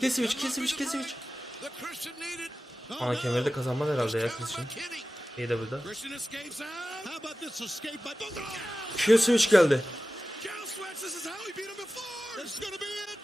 Switch, kill switch. Ana kemeri de kazanmaz herhalde ya Christian. Kill switch geldi. Cal Sweats, this is how he beat him before. This is gonna be it.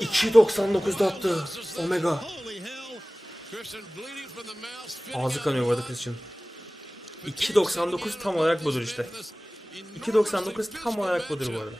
2.99'da attı. Omega. Ağzı kanıyor bu arada Christian. 2.99 tam olarak budur işte. 2.99 tam olarak budur bu arada.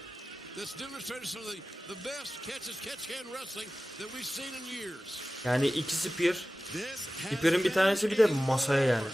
This demonstrated some of the, the best catch as catch can wrestling that we've seen in years. Yani iki spear. This has Spear'ın bir tanesi bir de masaya yani.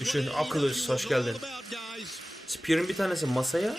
Düşün, what akıl AEW üstü, hoş geldin. Spear'ın bir tanesi masaya,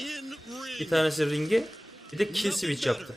bir tanesi ringe, bir de kill switch yaptı.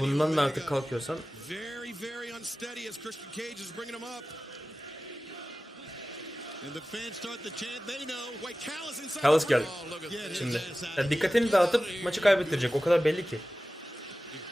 Bundan da artık kalkıyorsan Very, very unsteady as Christian Cage is bringing him up. And the fans start to chant. They know. Wait, Callis inside. Callis the ring. geldi. Oh, şimdi. Inside. Ya dikkatini dağıtıp maçı kaybettirecek. O kadar belli ki.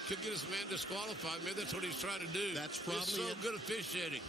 Could get his man disqualified. Maybe that's what he's trying to do. That's He's probably so it. good officiating.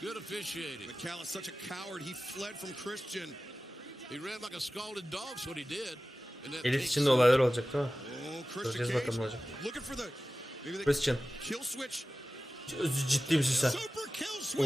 Good officiating. But Callis, such a coward. He fled from Christian. He ran like a scalded dog. That's what he did. Takes için de olaylar olacak değil mi? Oh, Göreceğiz bakalım ne olacak. Christian. kill switch. Ciddi misin sen?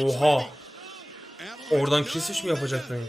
Oha. Oradan switch mi yapacaktın.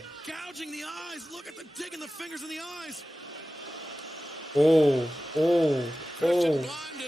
Oo, oo, oo.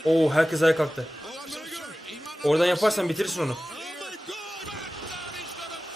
Oo, herkes ayağa kalktı. Oh, Oradan yaparsan bitirirsin onu. Oh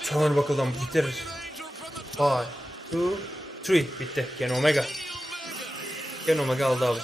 Turn bakalım bitirir. 5, 2, 3 bitti. Ken Omega. Ken Omega aldı abi.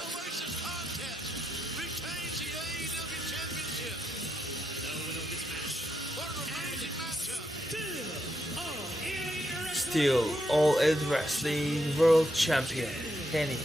Still All Elite Wrestling World Champion Kenny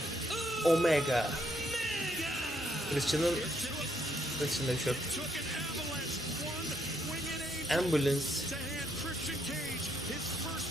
Omega. Christian'ın Christian'da bir şey Ambulance.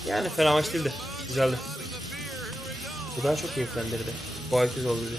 Yani fena maç değildi. Güzeldi. Bu daha çok keyiflendirdi. Bu ay oldu bizi.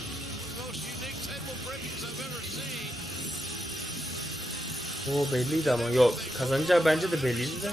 O belliydi ama. Yok kazanacağı bence de belliydi de.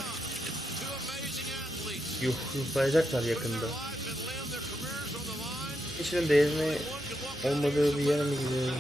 The line. Eşinin değerini olmadığı bir yere mi gidiyor? that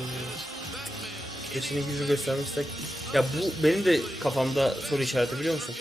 man. Eşinin gücünü göstermek istek. Ya bu benim de kafamda soru işareti biliyor musun?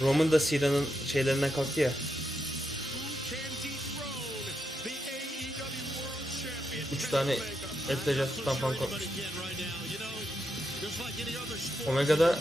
Roman da Cena'nın şeylerinden kalktı ya. Üç tane Elton Johnson'dan falan kalkmış. Omega'da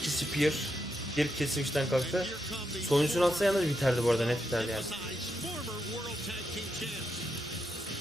iki spear, bir kill switch'ten kalktı. Sonuncusunu atsa yalnız biterdi bu arada net biterdi yani.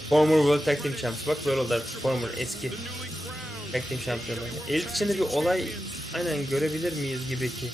Former World Tag Team Champs. Bak böyle oldu artık. Former eski. Tag Team şampiyonları. Elit içinde bir olay aynen görebilir miyiz gibi ki.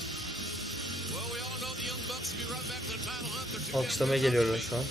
Alkışlamaya geliyorlar şu an.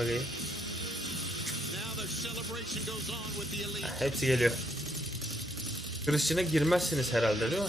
Elite. Hepsi geliyor. Christian'a girmezsiniz herhalde değil mi?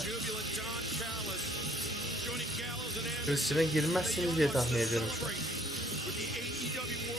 Christian'a girmezsiniz diye tahmin ediyorum şu an.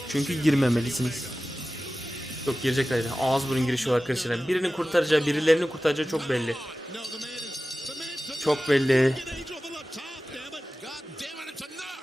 Çünkü girmemelisiniz. Yok girecekler yine. Ağız burun girişi olarak Christian'a. Birini kurtaracağı, birilerini kurtaracağı çok belli. Çok belli.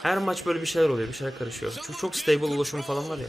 Her maç böyle bir şeyler oluyor, bir şeyler karışıyor. Çok çok stable oluşumu falan var ya.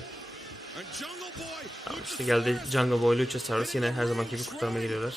Tamam işte geldi Jungle Boy, Luchasaurus yine her zamanki gibi kurtarmaya geliyorlar.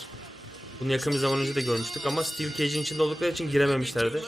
Bunu yakın bir zaman önce de görmüştük ama Steel Cage'in içinde oldukları için girememişlerdi.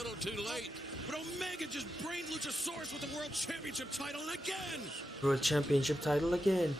Championship title again. World Championship title again.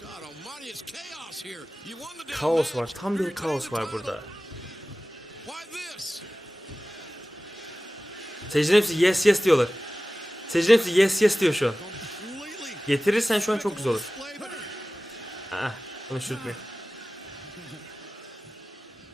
God almighty, it's chaos here. You won the damn Kaos var, tam bir kaos var burada. Why this? Seyircilerin hepsi yes yes diyorlar. Seyircilerin hepsi yes yes diyor şu an. Getirirsen şu an çok güzel olur. Aa, konuşturtmuyor.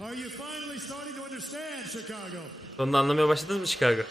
Are you finally starting to understand, Chicago? Sonunda anlamaya başladınız mı Chicago?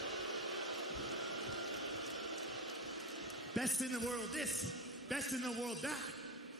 Best in the world this, best in the world that.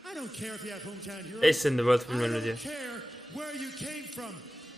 I don't care if you have hometown heroes. Best in the world bilmem ne don't diyor. care where you came from.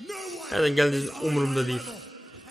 No one. Nereden geldiğiniz umurumda değil. level.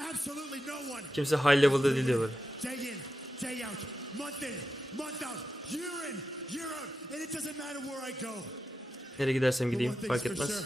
Absolutely no one. Kimse high level'da değil diyor böyle. Day in, day out, month in, month out, year in, year out, and it doesn't matter where I go. Nereye gidersem gideyim fark etmez.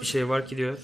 Bir şey var ki diyor.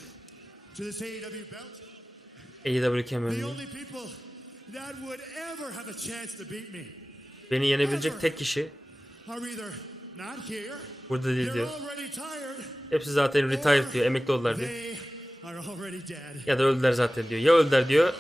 AEW kemerinde. Beni yenebilecek tek kişi. Burada değil diyor. Hepsi zaten retired diyor. Emekli oldular diyor. Ya da öldüler zaten diyor. Ya öldüler diyor.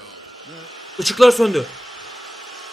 Işıklar söndü.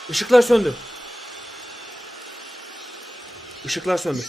Işıklar söndü. Işıklar söndü.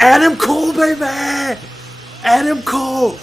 Adam Cole baby. Adam Cole.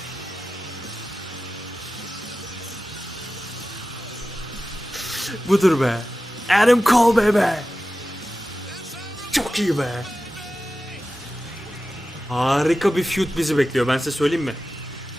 Budur be. Adam Cole baby. Çok iyi be. Harika bir feud bizi bekliyor. Ben size söyleyeyim mi?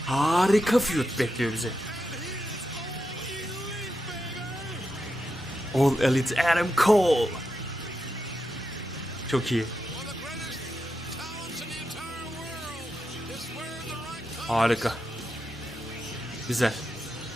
Harika feud bekliyor bizi. All Elite Adam Cole. Çok iyi. Harika. Güzel.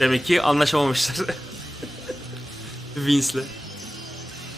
Demek ki anlaşamamışlar. Vince'le.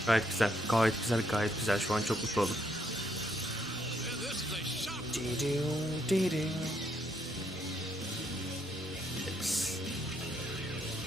Gayet güzel. Gayet güzel. Gayet güzel. Şu an çok mutlu oldum.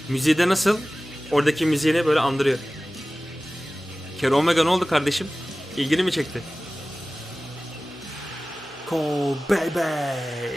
Müziği de nasıl? Oradaki müziğini böyle andırıyor. Kero Omega ne oldu kardeşim? İlgini mi çekti? Cole baby.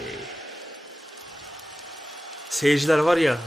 Seyirciler var ya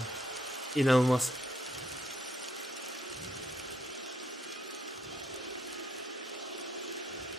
inanılmaz.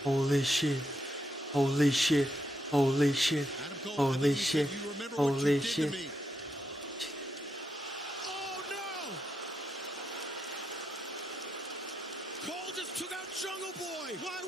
Holy shit. Holy shit. Holy shit. Holy shit. Holy shit.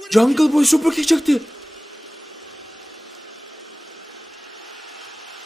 Jungle Boy. Super kick çekti.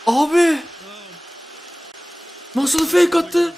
Abi. Nasıl fake attı?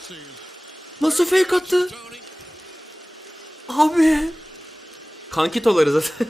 Nasıl fake attı? Abi. Kankitoları zaten.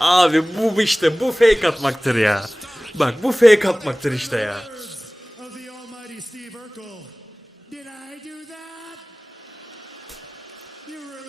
Abi bu işte bu fake atmaktır ya. Bak bu fake atmaktır işte ya.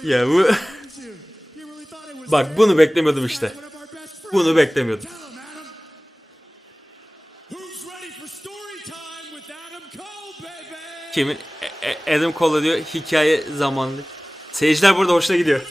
Ya bu bak bunu beklemiyordum işte. Bunu beklemiyordum. Kimin? Adam Cole diyor hikaye zamanlı. Seyirciler burada hoşuna gidiyor.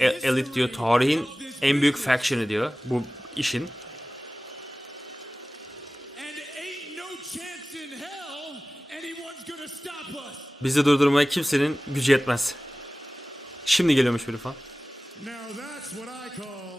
E- Elite diyor tarihin en büyük faction'ı diyor bu işin. Bizi durdurmaya kimsenin gücü yetmez. Şimdi geliyormuş biri falan. Now that's what I call.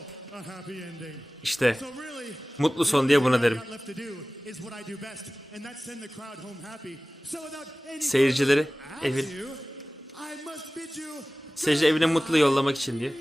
İşte So really, mutlu son diye buna derim. all I got left to do is what I do best, and that's send the crowd home happy. So without any Seyircileri evin ado, I must bid you seyirci evine mutlu yollamak için diye.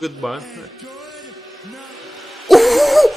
Goodbye. good night.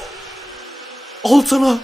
Al sana.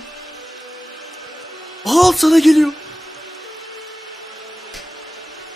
Al sana geliyor.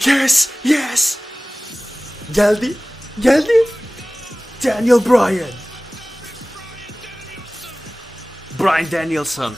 Yes, yes. Geldi. Geldi. Daniel Bryan. Brian Danielson.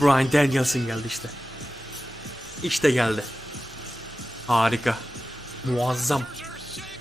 Brian Danielson geldi işte. İşte geldi. Harika. Muazzam.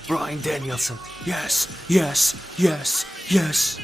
Brian Danielson. Yes, yes, yes, yes.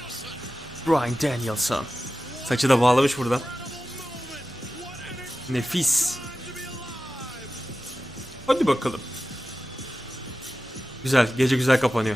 Brian Danielson. Saçı da bağlamış buradan. Nefis. Hadi bakalım. Güzel, gece güzel kapanıyor.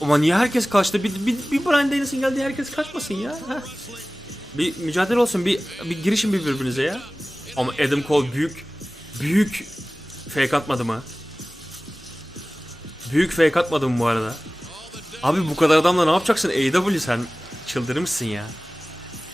Ama niye herkes kaçtı? Bir, bir, bir Brian Danielson geldi herkes kaçmasın ya. ha? Bir mücadele olsun, bir, bir girişin bir birbirinize ya. Ama Adam Cole büyük, büyük fake atmadı mı? Büyük fake atmadım bu arada. Abi bu kadar adamla ne yapacaksın? AW sen çıldırmışsın ya.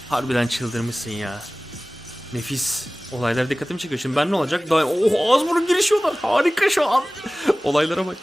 Harbiden çıldırmışsın ya. Nefis. Olaylar dikkatimi çekiyor. Şimdi ben ne olacak? Daha... Oh burun girişiyorlar. Harika şu an. Olaylara bak.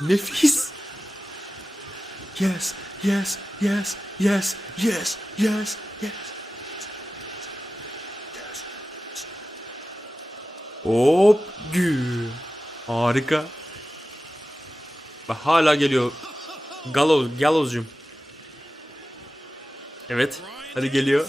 Nefis. Yes, yes, yes, yes, yes, yes, yes. Hop gü. Harika. Bak hala geliyor. Gallows, Gallows'cum. Evet. Hadi geliyor.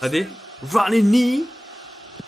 Hadi. Running knee.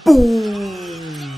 Boom.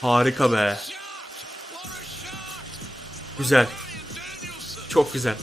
Harika be. Güzel. Çok güzel.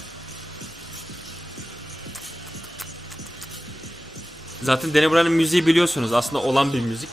Zaten Danny Bryan'ın müziği biliyorsunuz. Aslında olan bir müzik.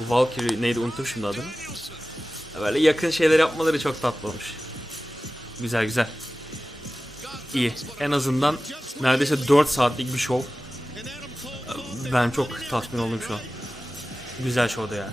Bu Valkyrie neydi unuttum şimdi adını. Böyle yakın şeyler yapmaları çok tatlı olmuş. Güzel güzel. İyi. En azından neredeyse 4 saatlik bir şov. Ben çok tatmin oldum şu an. Güzel şovdu ya.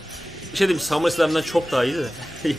Bir şey diyeyim SummerSlam'dan çok daha iyiydi de.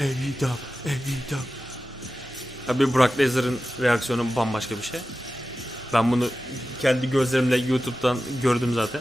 AEW, AEW. Tabii Brock Lesnar'ın reaksiyonu bambaşka bir şey. Ben bunu kendi gözlerimle YouTube'dan gördüm zaten.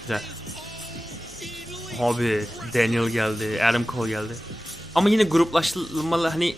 Güzel. Abi Daniel geldi, Adam Cole geldi. Ama yine gruplaşmalı hani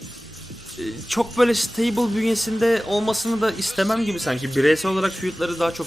e, çok böyle stable bünyesinde olmasını da istemem gibi sanki. Bireysel olarak feudları daha çok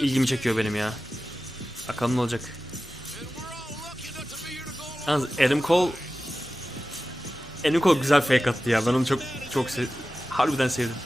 ilgimi çekiyor benim ya. Bakalım ne olacak. Yalnız Adam Cole Adam Cole güzel fake attı ya. Ben onu çok çok sev harbiden sevdim.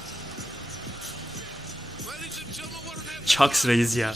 Chucks Reis ya.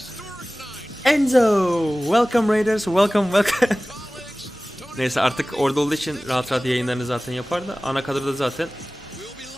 Enzo! Welcome Raiders, welcome welcome. Neyse artık orada olduğu için rahat rahat yayınlarını zaten yapar da ana zaten will be live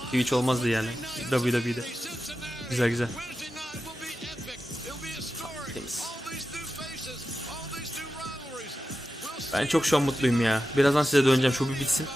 Twitch olmazdı yani WWE'de. Güzel güzel. Ben çok şu an mutluyum ya. Birazdan size döneceğim. Şu bir bitsin.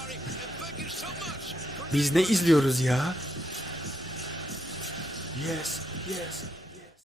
Biz ne izliyoruz ya? Yes, yes.